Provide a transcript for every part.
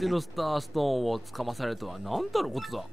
偽のスターストーンをつかまされるとは何たることだ。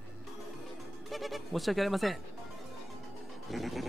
申し訳ありません。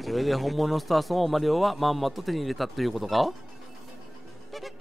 それで本物のスターストーンをマリオはまんまと手に入れたということか？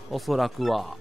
おそらくは。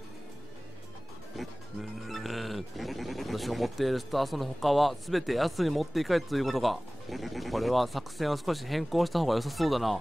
うん。私が持っているスターストーンの他は全て奴に持っていかれたということか。これは作戦を少し変更した方が良さそうだな。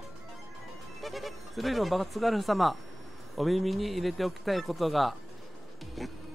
鶴のバカツガルフ様お耳に入れておきたいことが。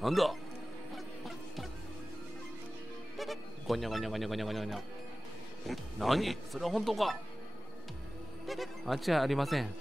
なんだ？ゴニャゴニャゴニャゴニャゴニャゴニャ何？それは本当か。間違いありません。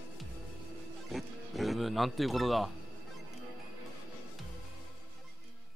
うむなんていうことだ。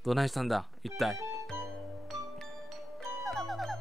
どないしたんだ？一体。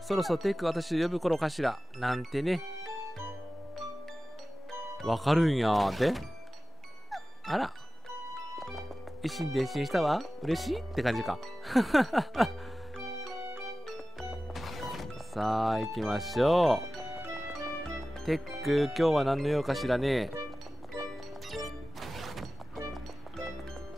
そろそろテイク私を呼ぶ頃かしら。なんてね。わかるんや。で？あら。一心伝心したわ。嬉しい？って感じかさあ行きましょう。テック今日は何の用かしらね。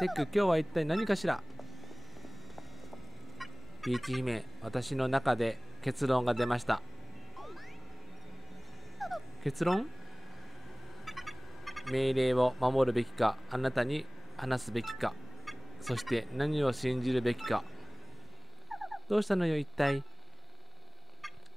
テック今日は一体何かしら。ピーチ姫私の中で結論が出ました。結論？命令を守るべきかあなたに話すべきか。そして何を信じるべきか。どうしたのよ一体。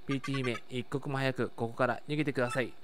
ピーチ姫一刻も早くここから逃げてください。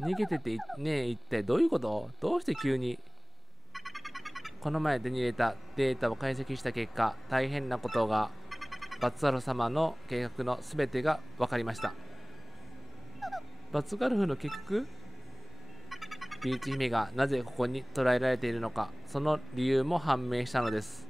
逃げててねえ一体どういうこと？どうして急に？この前手に入れたデータを解析した結果大変なことがバツガルフ様の計画の全てが分かりました。バツガルフの計画ピーチ姫がなぜここに捕らえられているのかその理由も判明したのです。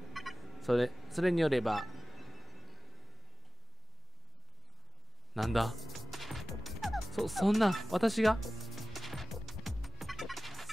それそれによればなんだ？そそんな私が？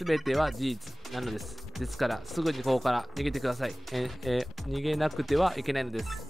全ては事実なのです。ですからすぐにここから逃げてください。ええ逃げなくてはいけないのです。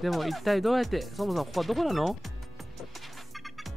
でも一体どうやってそもそもここはどこなの？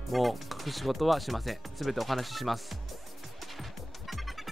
もう隠し事はしません。全てお話しします。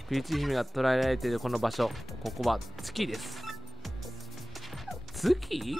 ピーチ姫が捕らえられているこの場所ここは月です。月？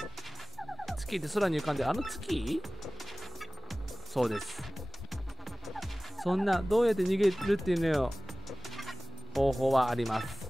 月って空に浮かんであの月？そうです。そんなどうやって逃げるっていうのよ。方法はあります。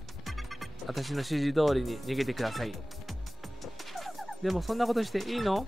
私の指示通りに逃げてください。でもそんなことしていいの？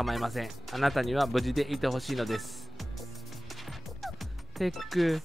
構いません。あなたには無事でいてほしいのです。テック。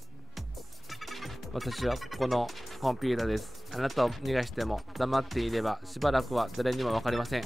私はここのコンピューターです。あなたを逃がしても黙っていればしばらくは誰にも分かりません。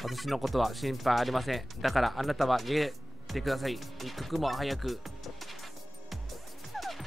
私のことは心配ありません。だからあなたは逃げてください。一刻も早く。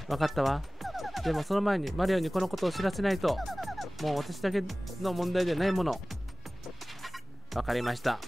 分かったわ。でもその前にマリオにこのことを知らせないと。もう私だけの問題ではないもの。分かりました。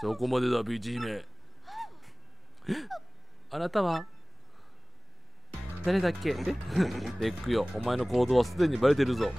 そこまでだピーチ姫。あなたは？誰だっけ？テックよ。お前の行動はすでにバレてるぞ。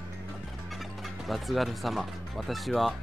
バツガルフ様私は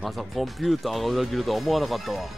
まさかコンピューターが裏切るとは思わなかったわ。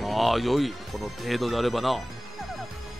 まあ良い。この程度であればな。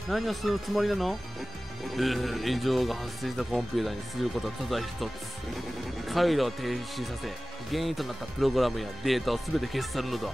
何をするつもりなの？異常が発生したコンピューターにすることはただ一つ回路を停止させ原因となったプログラムやデータを全て消し去るのだ。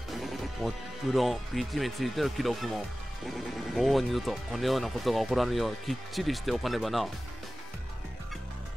も無論 p チについての記録ももう二度とこのようなことが起こらぬようきっちりしておかねばな。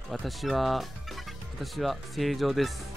私は私は正常です。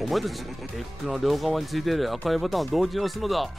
お前たちエッグの両側についている赤いボタンを同時に押すのだ。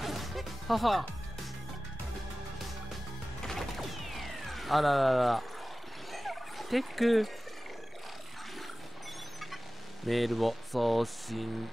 はは。あららら。テク。メールを送信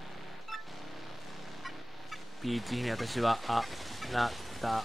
ピーチ姫私はあなた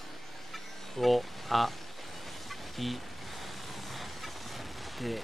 をあいて。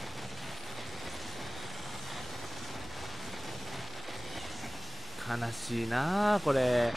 悲しいなあこれ。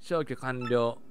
消去完了。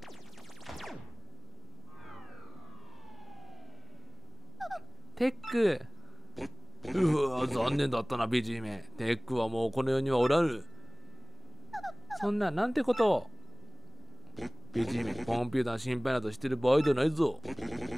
テック。うわ残念だったなビーチ姫テックはもうこの世にはおらぬ。そんななんてこと。をビーチ姫コンピューター心配などしてる場合じゃないぞ。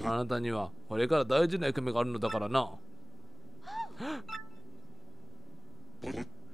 あなたにはこれから大事な役目があるのだからな。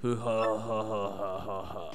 ふははははは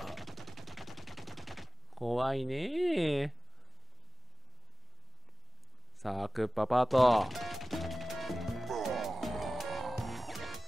怖いね。さあクッパパー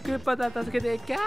クッパだ助けてキャー。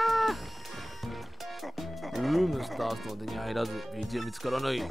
ルームスターズの手に入らず道は見つからない。こ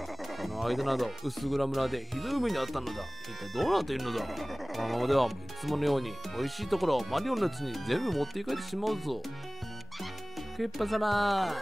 の間など薄暗村でひどい目にあったのだ。一体どうなっているのだ。このままではいつものように美味しいところをマリオのやつに全部持っていかれてしまうぞ。クッパ様。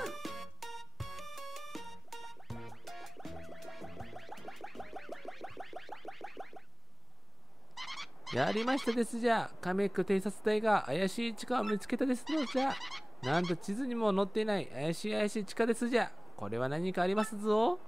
やりましたですじゃカメック偵察隊が怪しい地下を見つけたですのじゃ。なんと地図にも載っていない怪しい怪しい地下ですじゃ。これは何かありますぞ。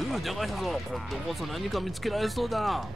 うんでかいしたぞ。今度こそ何か見つけられそうだな。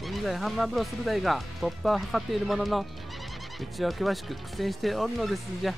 現在ハンマーブロス部隊が突破を図っているもののうちは険しく苦戦しておるのですじゃ。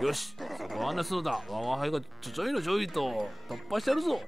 よしそこは案内するのだ。我が輩がちょちょいのちょいと突破してやるぞ。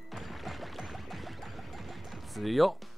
強っ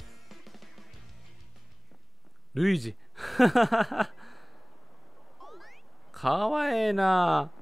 ルイージ。かわええな。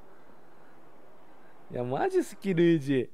いやマジ好きルイージ。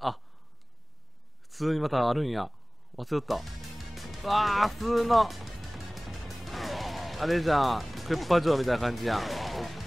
あ普通にまたあるんや。忘れとった。わあ普通の。あれじゃん。クッパ城みたいな感じやん。オッ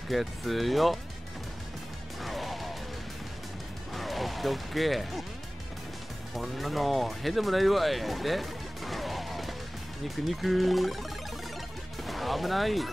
ケー強オッケーオッケー。こんなのへでもないわい。で肉肉。危ない。オッ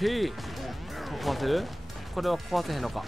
ケー。壊せる？これは壊せへんのか。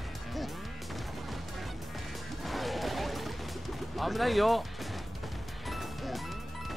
危ないよ。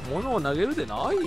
物を投げるでない。よ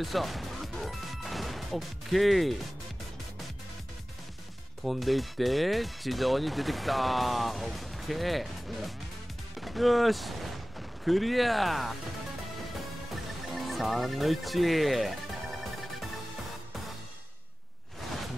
いしょ。オッケー。飛んでいって地上に出てきた。オッケー。よし。クリア。3の1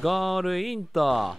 ゴールインと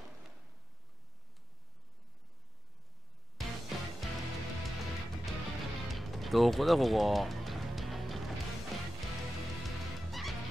どこだここ？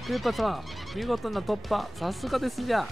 クーパさん見事な突破。さすがですじゃ。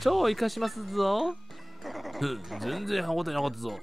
超生かしますぞ。全然歯応えなかったぞ。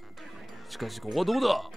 しかしここはどこだ？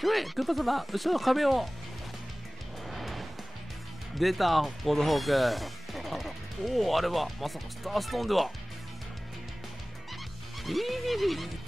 ひょえクッパ様後ろの壁を。出たコードホークおおあれはまさかスターストーンでは。いい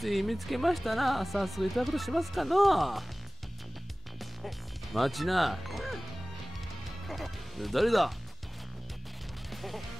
つい見つけましたな。早速いただくとしますかな。待ちな。誰だ？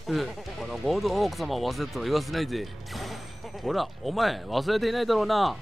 うん、このゴールドオーク様を忘れたと言わせないでほらお前忘れていないだろうな。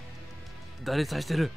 誰さしてる？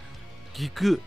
聞く。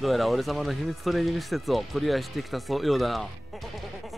どうやら俺様の秘密トレーニング施設をクリアしてきたそうようだな。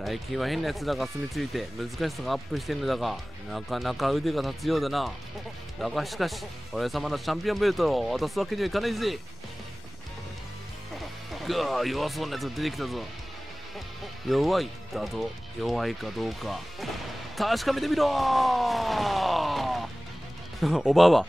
最近は変な奴らが住み着いて難しさがアップしてるのだがなかなか腕が立つようだな。だがしかし俺様のチャンピオンベルトを渡すわけにはいかないぜ。ぐわ弱そうなやつが出てきたぞ。弱いだと弱いかどうか。確かめてみろ！おばば。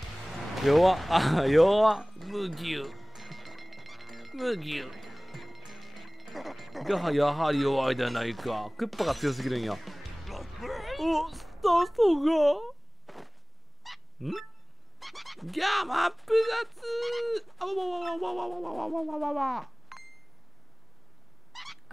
弱あ弱麦湯麦湯がやはり弱いではないか。クッパが強すぎるんや。おスターソが。ん？ギャマップ雑あわわわわわわわわわわわわ。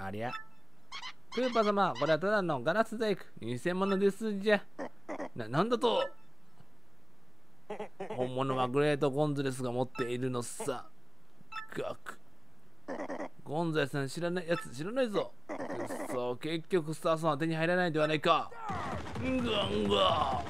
ありゃクーパー様、これはただのガラス細工、偽物ですじゃ。な、なんだと本物はグレート・ゴンズレスが持っているのさ。ガク。ゴンザレスさん知らないやつ知らないぞ。そう、結局スターソンは手に入らないではないか。んがんが。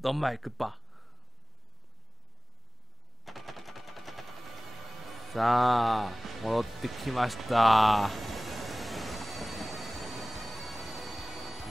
どんまい、クッパ。さあ戻ってきました。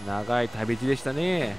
長い旅路でしたね。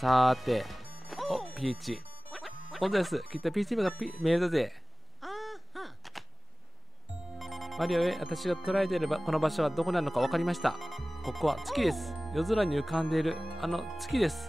さーておピーチ。本当です。きっとピーチ部がピメールだぜ。マリオへ私が捉えていればこの場所はどこなのか分かりました。ここは月です。夜空に浮かんでいるあの月です。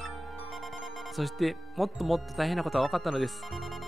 そしてもっともっと大変なことは分かったのです。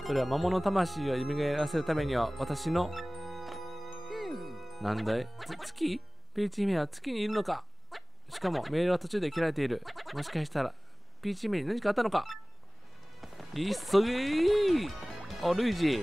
それは魔物魂を蘇らせるためには私のなんだい？月？ピーチ姫は月にいるのか。しかもメールは途中で切られている。もしかしたらピーチ姫に何かあったのか。急げー！おルイー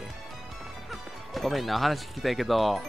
ごめんな話聞きたいけど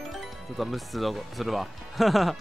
ちょっと無視するわ。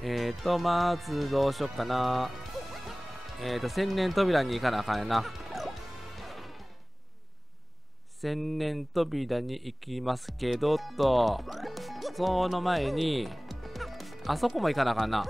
えっとまずどうしよっかな。えっ、ー、と千年扉に行かなあかんやな。千年扉に行きますけどとその前にあそこも行かなあかんな。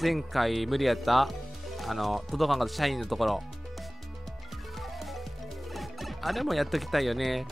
前回無理やったあの届かんかった社員のところ。あれもやっときたいよね。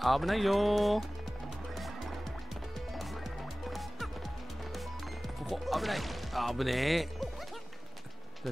危ないよ。ここ危ない。危ねえ。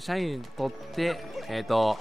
社員取ってえっ、ー、と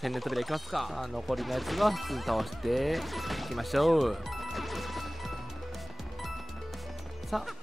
千年扉いきますか。残りのやつは普通に倒していきましょう。さあ。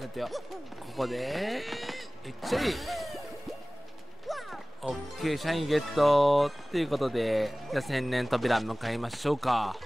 だってよ。ここでいっちゃい。オッケー社員ゲット。ということでじゃあ千年扉向かいましょうか。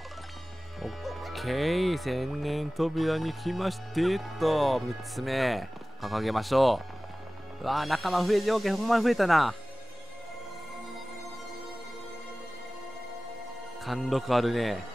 オッケー千年扉に来ましてと3つ目掲げましょう。うわー仲間増えてよけほんまに増えたな。貫禄あるね。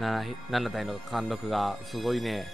7, 7体の貫禄がすごいね。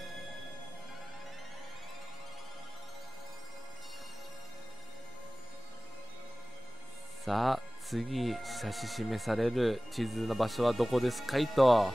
さあ次指し示される地図の場所はどこですかいと。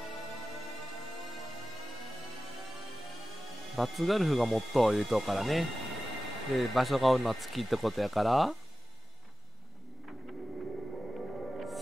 バツガルフがもっと言うとからね。で場所がおるのは月ってことやから。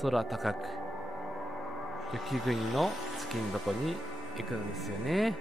空高く。雪国の月のとこに行くんですよね。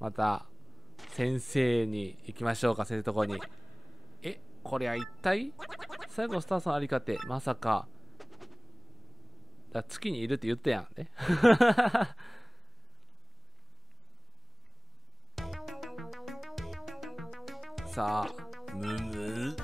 また先生に行きましょうか先生のところに。えこれは一体？最後のスターさんありかってまさか。だ月にいるって言ったやんね。さあむむ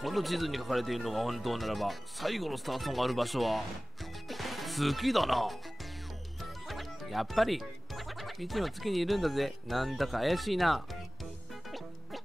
この地図に書かれているのが本当ならば最後のスターソンがある場所は月だな。やっぱり道も月にいるんだぜ。なんだか怪しいな。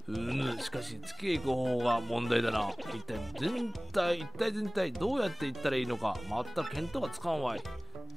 うむしかし月へ行く方法が問題だな。一体全体一体全体どうやって行ったらいいのか。全く見当がつかんわい。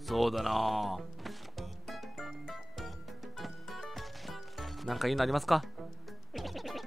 そうだな。なんかいいのありますか？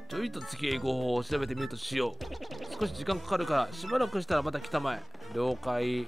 ちょいと月へ行く方法を調べてみるとしよう。少し時間かかるからしばらくしたらまた来たまえ。了解。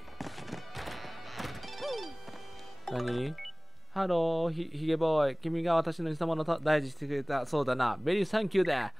何？ハローひ、ひげ boy。君が私の偽物と退治してくれたそうだな。 Very thank you だ。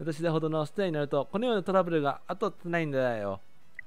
私ほどのスターになると、このようなトラブルが絶えないんだよ。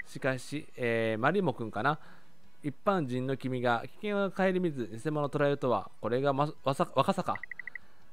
しかし、えー、マリモくんかな。一般人の君が危険を顧みず偽物を捉えるとは、これが、ま、さ若さか。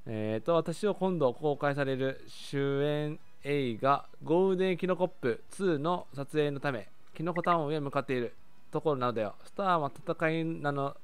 えーと、私は今度公開される主演映画ゴールデンキノコップ2の撮影のため、キノコタウンへ向かっているところなのだよ。スターは戦いなの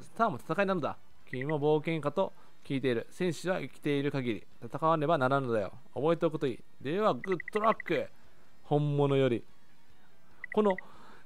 スターも戦いなのだ。君も冒険家と聞いている。戦士は生きている限り戦わねばならぬのだよ。覚えておくといい。では、グッドラック本物より。この、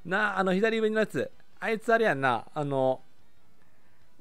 な、あの、左上のやつ。あいつあれやんな。あの、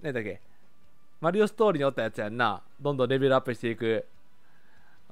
何だっけ。マリオストーリーにおったやつやんな。どんどんレベルアップしていく。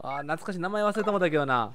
あ懐かしい。名前忘れたもんだけどな。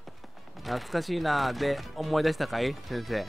懐かしいな。で、思い出したかい？先生。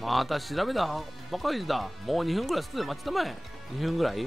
また調べたばかりだ。もう2分ぐらい外で待ちたまえ。2分ぐらい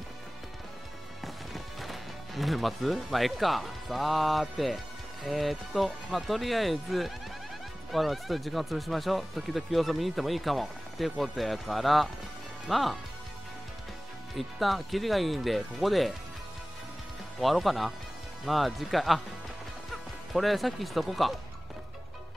?2 分待つ？まあえっか。さーてえー、っとまあとりあえずまあちょっと時間を潰しましょう。時々様子を見に行ってもいいかも。ってことやからまあ一旦キリがいいんでここで終わろうかな。まあ次回あこれさっきしとこうか。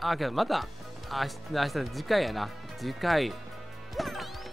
あけどまた明日明日次回やな。次回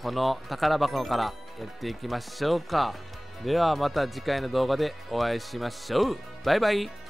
この宝箱からやっていきましょうか。ではまた次回の動画でお会いしましょう。バイバイ。